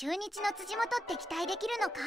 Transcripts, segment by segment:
中日の辻元って期待できるのか？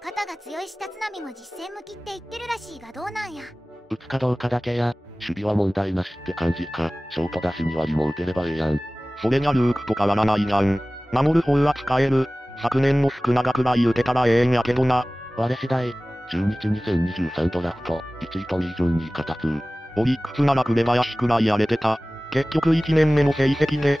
肩が強いし立浪も実戦向きって言ってるらしいがどうなんや？打つかどうかだけや、守備は問題なしって感じか、ショート出しに割も打てればええやん。それじゃルークと変わらないやん。守る方は使える。昨年の少長くらい打てたらええんやけどな。我次第、中日2023ドラフト、1位と2位順に片通。オリックスなら紅林くらい荒れてた。結局1年目の成績で、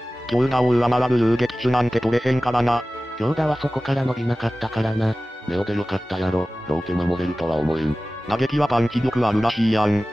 強打を上回る遊撃手なんて取れへんからな。強打はそこから伸びなかったからな。ネオでよかったやろ、ローテ守れるとは思えん。嘆きはパンチ力あるらしいやん。